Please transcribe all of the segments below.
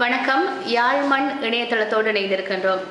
வணக்கம். யாழ்மண் இணையதளத்தோடு இணைந்திருக்கின்றோம்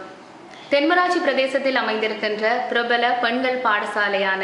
தென்மராட்சி பிரதேசத்தில் அமைந்திருக்கின்ற பிரபல பெண்கள் பாடசாலையான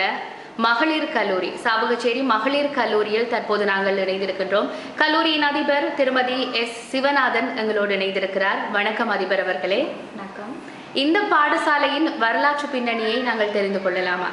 மகளிர் கல்லூரி சாவகச்சேரி மகளிர் கல்லூரியில் தற்போது நாங்கள் இணைந்திருக்கின்றோம். கல்லூரியின் அதிபர் திருமதி எஸ். சிவநாதன் எங்களோடு இணைந்திருக்கிறார். வணக்கம் அதிபர் அவர்களே. வணக்கம். இந்த பாடசாலையின் வரலாற்று பின்னணியை நாங்கள் தெரிந்து கொள்ளலாமா?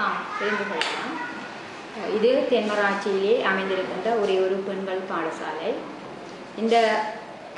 ஆ தெரிந்து கொள்ளலாம். இது தென்மராட்சியிலே அமைந்திருக்கின்ற ஒரே ஒரு பெண்கள் பாடசாலை. இந்த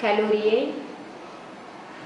கல்லூரியை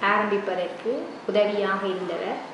ஆரம்பிப்பதற்கு உதவியாக இருந்தவர்.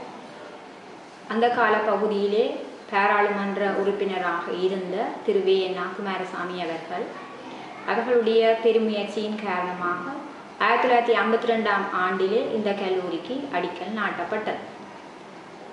அந்த கால பகுதியிலே பாராளுமன்ற உறுப்பினராக இருந்த திரு வே. என். அவர்கள் அவர்களுடைய பெருமுயற்சியின் காரணமாக ஆயிரத்தி தொள்ளாயிரத்தி ஐம்பத்தி ரெண்டாம் ஆண்டிலே இந்த கல்லூரிக்கு அடிக்கல் நாட்டப்பட்டது.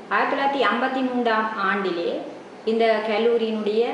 ஆயிரத்தி தொள்ளாயிரத்தி ஐம்பத்தி மூன்றாம் ஆண்டிலே இந்த கல்லூரியினுடைய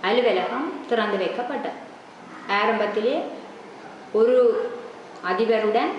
அலுவலகம் திறந்து வைக்கப்பட்டது. ஆரம்பத்திலே ஒரு அதிபருடன்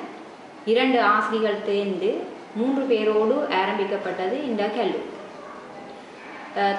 இரண்டு ஆசிரியர்கள் தேர்ந்து மூன்று பேரோடு ஆரம்பிக்கப்பட்டது இந்த கல்லூரி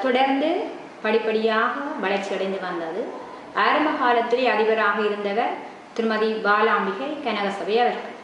தொடர்ந்து படிப்படியாக வளர்ச்சியடைந்து வந்தது. ஆரம்ப காலத்திலே அதிபராக இருந்தவர் திருமதி பாலாம்பிகை கனகசபை அவர்கள்.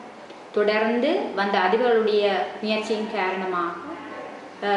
தொடர்ந்து வந்த அதிபர்களுடைய முயற்சியின் காரணமாக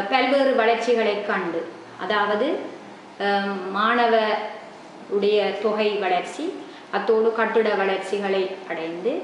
பல்வேறு வளர்ச்சிகளை கண்டு அதாவது அஹ், மாணவ உடைய தொகை வளர்ச்சி அத்தோடு கட்டிட வளர்ச்சிகளை அடைந்து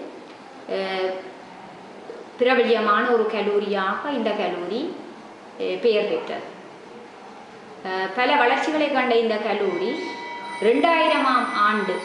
பிரபல்யமான ஒரு கல்லூரியாக இந்த கல்லூரி பெயர் பெற்றது. பல வளர்ச்சிகளை கண்ட இந்த கல்லூரி ரெண்டாயிரமாம் ஆண்டு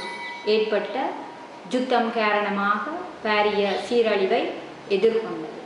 ஏற்பட்ட யுத்தம் காரணமாக பாரிய சீரழிவை எதிர்கொண்டது.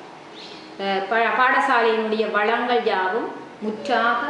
ப- பாடசாலையினுடைய வளங்கள் யாவும் முற்றாக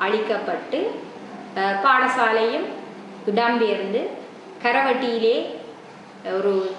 அழிக்கப்பட்டு பாடசாலையும் இடம்பெயர்ந்து கரவட்டியிலே ஒரு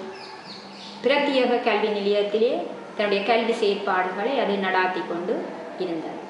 பிரத்யேக கல்வி நிலையத்திலே தன்னுடைய கல்வி செயற்பாடுகளை அது நடாத்தி கொண்டு இருந்தது.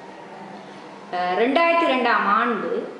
ரெண்டாயிரத்தி ரெண்டாம் ஆண்டு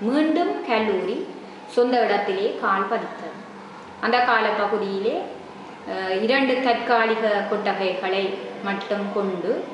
மீண்டும் கல்லூரி சொந்த இடத்திலே கால் பதித்தது. அந்த கால பகுதியிலே இரண்டு தற்காலிக கொட்டகைகளை மட்டும் கொண்டு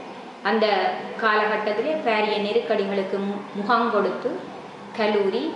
அந்த காலகட்டத்திலே பாரிய நெருக்கடிகளுக்கு மு- கொடுத்து கல்லூரி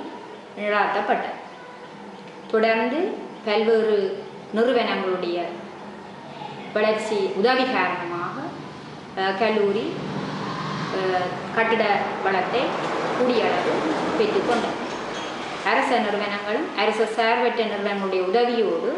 நடாத்தப்பட்டது. தொடர்ந்து பல்வேறு நிறுவனங்களுடைய வளர்ச்சி உதவி காரணமாக கல்லூரி கட்டிட வளத்தை கூடிய அளவு பெற்றுக்கொண்டது அரச நிறுவனங்களும் அரச சார்பற்ற நிறுவனங்களுடைய உதவியோடு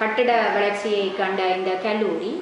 கட்டிட வளர்ச்சியை கண்ட இந்த கல்லூரி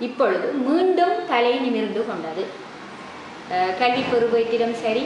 இப்பொழுது மீண்டும் தலை நிமிர்ந்து கொண்டது. கல்வி பெருவத்திலும் சரி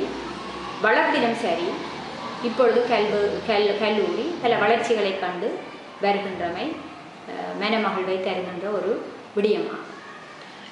வளத்திலும் சரி இப்பொழுது கல்வி கல் கல்லூரி பல வளர்ச்சிகளை கண்டு வருகின்றமை மனமகிழ்வை தருகின்ற ஒரு விடயமாகும்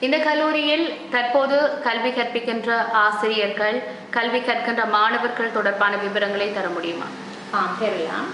இந்த கல்லூரியில் தற்போது கல்வி கற்பிக்கின்ற ஆசிரியர்கள் கல்வி கற்கின்ற மாணவர்கள் தொடர்பான விவரங்களை தர முடியுமா? ஆம் பெறலாம்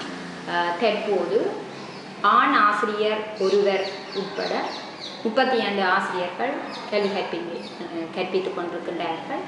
தற்போது ஆண் ஆசிரியர் ஒருவர் உட்பட முப்பத்தி ஐந்து ஆசிரியர்கள் கல்வி கற்பி கற்பித்துக் கொண்டிருக்கின்றார்கள்.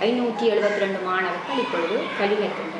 ஐநூற்றி எழுபத்தி ரெண்டு மாணவர்கள் இப்பொழுது கல்வி கற்கின்றார்கள் அஹ்,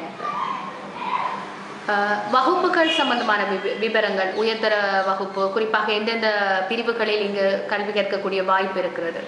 வகுப்புகள் சம்பந்தமான விவரங்கள் உயர்தர வகுப்பு குறிப்பாக எந்தெந்த பிரிவுகளில் இங்கு கல்வி கற்கக்கூடிய வாய்ப்பு இருக்கிறது?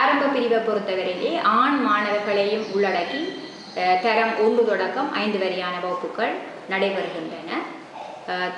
ஆரம்ப பிரிவை பொறுத்தவரையிலே ஆண் மாணவர்களையும் உள்ளடக்கி தரம் ஒன்று தொடக்கம் ஐந்து வரையான வகுப்புகள் நடைபெறுகின்றன.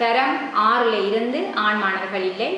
தரம் ஆறில் இருந்து ஆண் மாணவர்கள் இல்லை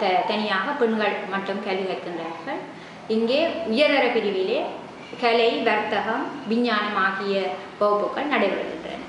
த தனியாக பெண்கள் மட்டும் கல்வி கற்கின்றார்கள். இங்கே உயர்தர பிரிவிலே கலை வர்த்தகம் விஞ்ஞானம் ஆகிய வகுப்புகள் நடைபெறுகின்றன.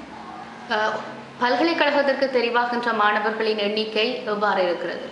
பல்கலைக்கழகத்திற்கு தெரிவாகின்ற மாணவர்களின் எண்ணிக்கை எவ்வாறு இருக்கிறது?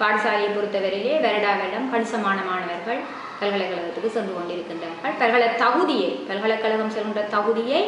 பாடசாலையை பொறுத்தவரையிலே வருடா வருடம் கணிசமான மாணவர்கள் பல்கலைக்கழகத்துக்கு சென்று கொண்டிருக்கின்றார்கள். பல்கலை தகுதியை பல்கலைக்கழகம் செல்கின்ற தகுதியை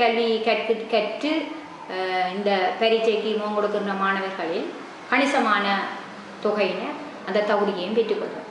கல்வி கற்று கற்று இந்த பரீட்சைக்கு முகம் கொடுக்கின்ற மாணவர்களில் கணிசமான தொகையினர் அந்த தகுதியையும் பெற்றுக்கொள்கிறார்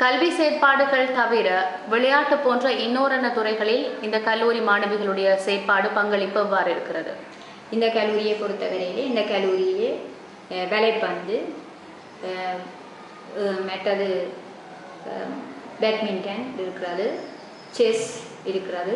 கல்வி செயற்பாடுகள் தவிர விளையாட்டு போன்ற இன்னோரன்ன துறைகளில் இந்த கல்லூரி மாணவிகளுடைய செயற்பாடு பங்களிப்பு எவ்வாறு இருக்கிறது? இந்த கல்லூரியை பொறுத்தவரையிலே இந்த கல்லூரியிலே விலைப்பந்து வலைப்பந்து மற்றது பேட்மிண்டன் இருக்கிறது செஸ் இருக்கிறது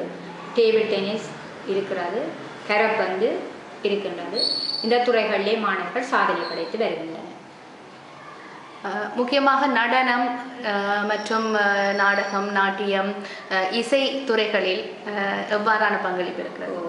டேபிள் டென்னிஸ் இருக்கிறது கரப்பந்து இருக்கின்றது. இந்த துறைகளிலே மாணவர்கள் சாதனை படைத்து வருகின்றனர். முக்கியமாக நடனம் மற்றும் நாடகம் நாட்டியம் இசை துறைகளில் எவ்வாறான பங்களிப்பு இருக்கிறது?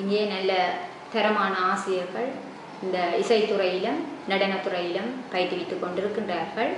இங்கே நல்ல தரமான ஆசிரியர்கள் இந்த இசைத்துறையிலும் நடனத்துறையிலும் பயிற்றுவித்துக் கொண்டிருக்கின்றார்கள்.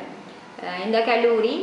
இந்த கல்லூரி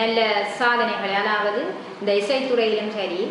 நல்ல சாதனைகள் அதாவது இந்த இசைத்துறையிலும் சரி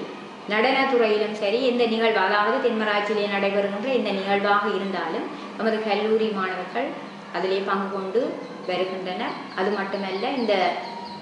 நடனத்துறையிலும் சரி எந்த நிகழ்வு அதாவது தென்மராட்சியிலே நடைபெறுகின்ற இந்த நிகழ்வாக இருந்தாலும் நமது கல்லூரி மாணவர்கள் அதிலே பங்கு கொண்டு வருகின்றனர் அது மட்டுமல்ல இந்த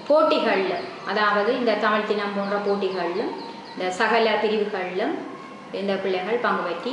போட்டிகளில் அதாவது இந்த தமிழ் தினம் போன்ற போட்டிகளிலும் இந்த சகல பிரிவுகளிலும் இந்த பிள்ளைகள் பங்கு பற்றி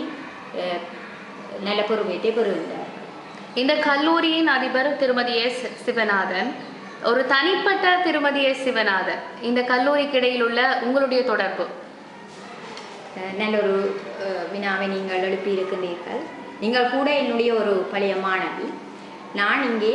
நல்ல பொறுப்பேற்றை பெறுகின்றனர். இந்த கல்லூரியின் அதிபர் திருமதி எஸ். சிவநாதன் ஒரு தனிப்பட்ட திருமதி எஸ். சிவநாதன் இந்த கல்லூரிக்கு இடையில் உள்ள உங்களுடைய தொடர்பு? நல்ல ஒரு வினாவை நீங்கள் எழுப்பி இருக்கின்றீர்கள் நீங்கள் கூட என்னுடைய ஒரு பழைய மாணவி. நான் இங்கே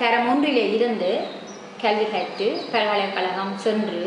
தரம் ஒன்றிலே இருந்து கல்வி கற்று பல்கலைக்கழகம் சென்று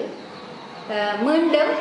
மீண்டும்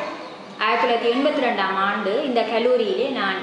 ஆயிரத்தி தொள்ளாயிரத்தி எண்பத்தி ரெண்டாம் ஆண்டு இந்த கல்லூரியிலே நான்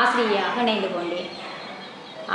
ஆசிரியராக இணைந்து கொண்டேன்.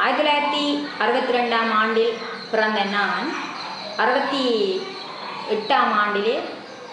ஆயிரத்தி தொள்ளாயிரத்தி அறுபத்தி ரெண்டாம் ஆண்டில் பிறந்த நான் அறுபத்தி எட்டாம் ஆண்டிலே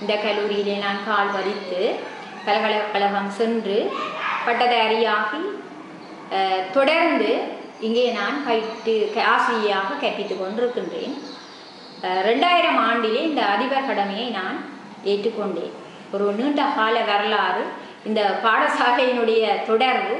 இந்த கல்லூரியிலே நான் கால் பதித்து பல்கலைக்கழகம் சென்று பட்டதாரியாகி தொடர்ந்து இங்கே நான் பயிற்று க- ஆசிரியையாக கற்பித்துக் கொண்டிருக்கின்றேன். ரெண்டாயிரம் ஆண்டிலே இந்த அதிபர் கடமையை நான் ஏற்றுக்கொண்டேன். ஒரு நீண்ட கால வரலாறு இந்த பாடசாலையினுடைய தொடர்பு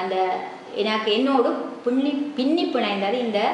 அந்த எனக்கு என்னோடு பின்னி பின்னி பிணைந்தது இந்த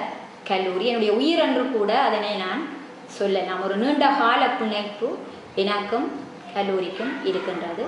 கல்லூரி. என்னுடைய உயிரென்று கூட அதனை நான் சொல்லலாம். ஒரு நீண்ட கால பிணைப்பு எனக்கும் கல்லூரிக்கும் இருக்கின்றது.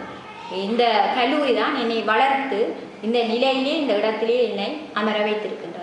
இந்த கல்லூரி தான் என்னை வளர்த்து இந்த நிலையிலே இந்த இடத்திலே என்னை அமர வைத்திருக்கின்றது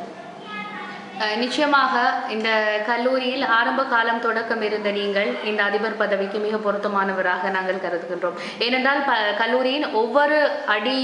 அஹ், நிச்சயமாக இந்த கல்லூரியில் ஆரம்ப காலம் தொடக்கம் இருந்த நீங்கள் இந்த அதிபர் பதவிக்கு மிக பொருத்தமானவராக நாங்கள் கருதுகின்றோம். ஏனென்றால் ப கல்லூரியின் ஒவ்வொரு அடி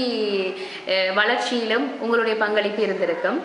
வளர்ச்சியிலும் உங்களுடைய பங்களிப்பு இருந்திருக்கும்.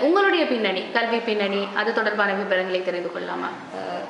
உங்களுடைய பின்னணி கல்வி பின்னணி அது தொடர்பான விவரங்களை தெரிந்து கொள்ளலாமா? அஹ்,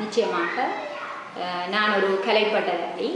நிச்சயமாக நான் ஒரு கலைப்பட்டதாரி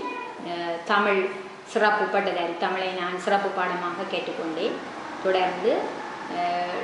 தமிழ் சிறப்பு பட்டதாரி தமிழை நான் சிறப்பு பாடமாக கேட்டுக்கொண்டேன் தொடர்ந்து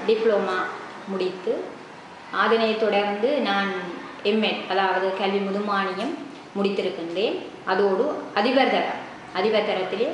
டிப்ளோமா முடித்து அதனை தொடர்ந்து நான் எம்எட் அதாவது கல்வி முதுமானியம் முடித்திருக்கின்றேன். அதோடு அதிபர் தரம் அதிபர் தரத்திலே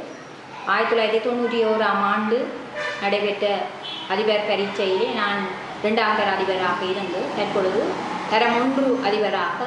ஆயிரத்தி தொள்ளாயிரத்தி தொண்ணூற்றி ஓராம் ஆண்டு நடைபெற்ற அதிபர் பரீட்சையிலே நான் இரண்டாம் தர அதிபராக இருந்து தற்பொழுது தரம் ஒன்று அதிபராக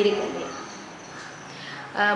இருக்கின்றேன்.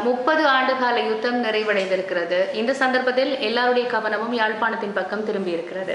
முப்பது ஆண்டுகால யுத்தம் நிறைவடைந்திருக்கிறது. இந்த சந்தர்ப்பத்தில் எல்லாருடைய கவனமும் யாழ்ப்பாணத்தின் பக்கம் திரும்பி இருக்கிறது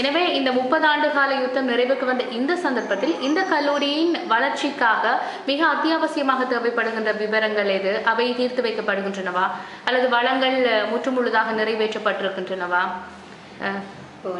எனவே இந்த முப்பது ஆண்டுகால யுத்தம் நிறைவுக்கு வந்த இந்த சந்தர்ப்பத்தில் இந்த கல்லூரியின் வளர்ச்சிக்காக மிக அத்தியாவசியமாக தேவைப்படுகின்ற விவரங்கள் எது? அவை தீர்த்து வைக்கப்படுகின்றனவா? அல்லது வளங்கள் முற்றுமுழுதாக நிறைவேற்றப்பட்டிருக்கின்றனவா?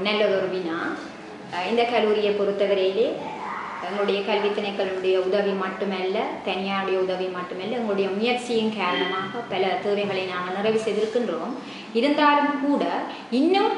நல்ல ஒரு வினா. இந்த கல்லூரியை பொறுத்தவரையிலே எங்களுடைய கல்வி திணைக்களுடைய உதவி மட்டுமல்ல தனியாருடைய உதவி மட்டுமல்ல எங்களுடைய முயற்சியின் காரணமாக பல தேவைகளை நாங்கள் நிறைவு செய்திருக்கின்றோம். இருந்தாலும் கூட இன்னும்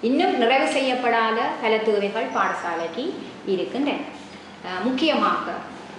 இன்னும் நிறைவு செய்யப்படாத பல தேவைகள் பாடசாலைக்கு இருக்கின்றன. அஹ் முக்கியமாக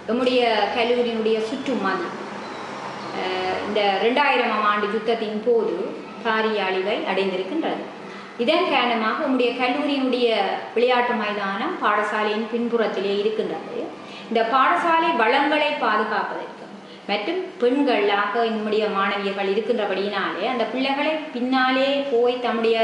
நம்முடைய கல்லூரியினுடைய சுற்றுமதி அஹ் இந்த ரெண்டாயிரமாம் ஆண்டு யுத்தத்தின் போது பாரிய அழிவை அடைந்திருக்கின்றது. இதன் காரணமாக உங்களுடைய கல்லூரியினுடைய விளையாட்டு மைதானம் பாடசாலையின் பின்புறத்திலே இருக்கின்றது. இந்த பாடசாலை வளங்களை பாதுகாப்பதற்கு மற்றும் பெண்களாக நம்முடைய மாணவியர்கள் இருக்கின்றபடியினாலே அந்த பிள்ளைகளை பின்னாலே போய் தம்முடைய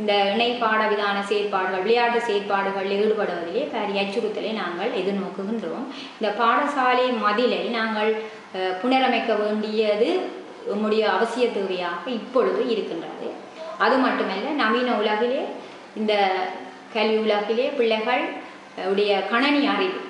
இந்த இணை பாடவிதான செயற்பாடுகள் விளையாட்டு செயற்பாடுகளில் ஈடுபடுவதிலே பாரிய அச்சுறுத்தலை நாங்கள் எதிர்நோக்குகின்றோம். இந்த பாடசாலை மதிலை நாங்கள் புனரமைக்க வேண்டியது நம்முடைய அவசிய தேவையாக இப்பொழுது இருக்கின்றது. அது மட்டுமல்ல நவீன உலகிலே இந்த கல்வி உலகிலே பிள்ளைகள் உடைய கணனி அறிவு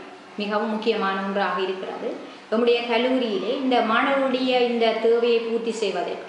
மிகவும் முக்கியமான ஒன்றாக இருக்கிறது. நம்முடைய கல்லூரியிலே இந்த மாணவருடைய இந்த தேவையை பூர்த்தி செய்வதற்கு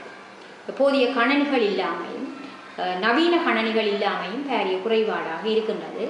போதிய கணனிகள் இல்லாமையும் நவீன கணனிகள் இல்லாமையும் பாரிய குறைபாடாக இருக்கின்றது.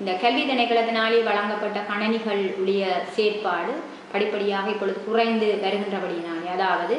இந்த கல்வி திணைக்களத்தினாலே வழங்கப்பட்ட கணனிகள் உடைய செயற்பாடு படிப்படியாக இப்பொழுது குறைந்து வருகின்றபடியினாலே அதாவது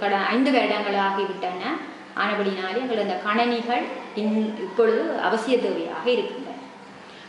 கட ஐந்து வருடங்களாகிவிட்டன. ஆனபடினாலே எங்கள் இந்த கணனிகள் இன் இப்பொழுது அவசிய தேவையாக இருக்கின்றன.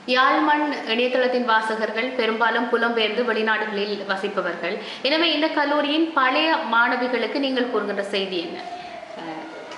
யாழ்மண் இணையதளத்தின் வாசகர்கள் பெரும்பாலும் புலம்பெயர்ந்து வெளிநாடுகளில் வசிப்பவர்கள். எனவே இந்த கல்லூரியின் பழைய மாணவிகளுக்கு நீங்கள் கூறுகின்ற செய்தி என்ன?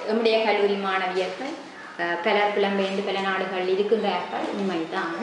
நம்முடைய கல்லூரி மாணவியர்கள் பலர் புலம்பெயர்ந்து பல நாடுகளில் இருக்கின்றார்கள் உண்மைதான்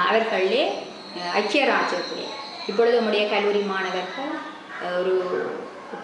அவர்களே அஹ், ஐக்கிய ராஜ்யத்திலே இப்பொழுது நம்முடைய கல்லூரி மாணவர்கள் ஒரு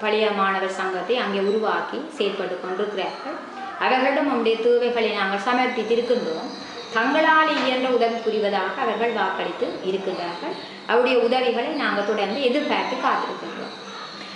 பழைய மாணவர் சங்கத்தை அங்கே உருவாக்கி செயற்பட்டு கொண்டிருக்கிறார்கள். அவர்களிடம் நம்முடைய தேவைகளை நாங்கள் சமர்ப்பித்திருக்கின்றோம். தங்களால் இயன்ற உதவி புரிவதாக அவர்கள் வாக்களித்து இருக்கின்றார்கள். அவருடைய உதவிகளை நாங்கள் தொடர்ந்து எதிர்பார்த்து காத்திருக்கின்றோம்.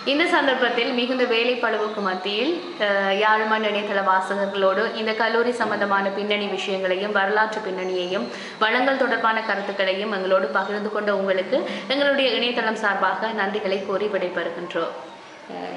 இந்த சந்தர்ப்பத்தில் மிகுந்த வேலைப்பளவுக்கு மத்தியில் அஹ், யாழ்மண் இணையதள வாசகர்களோடு இந்த கல்லூரி சம்பந்தமான பின்னணி விஷயங்களையும் வரலாற்று பின்னணியையும் வளங்கள் தொடர்பான கருத்துக்களையும் எங்களோடு பகிர்ந்து கொண்ட உங்களுக்கு எங்களுடைய இணையதளம் சார்பாக நன்றிகளை கோரி விடைபெறுகின்றோம்.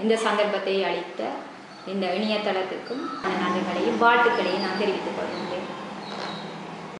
இந்த சந்தர்ப்பத்தை அளித்த இந்த இணையதளத்துக்கும் நன்றிகளையும் வாழ்த்துக்களையும் நான் தெரிவித்துக் கொள்கிறேன்